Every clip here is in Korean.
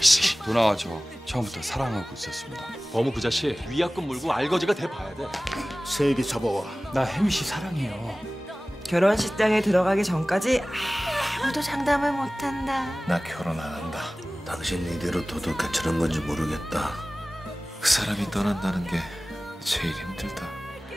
자식. 누나와 저 처음부터 사랑하고 있었습니다. 범우 그 자식 위약금 물고 알거지가 돼 봐야 돼. 세기 잡아와. 나 혜미 씨 사랑해요. 결혼식장에 들어가기 전까지 아무도 장담을 못한다. 나 결혼 안 한다. 당신 이대로 도둑개처럼 건지 모르겠다. 그 사람이 떠난다는 게 제일 힘들다.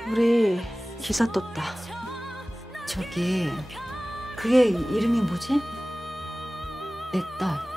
우리 기사 떴다. 저기 그게 이름이 뭐지? 내 딸.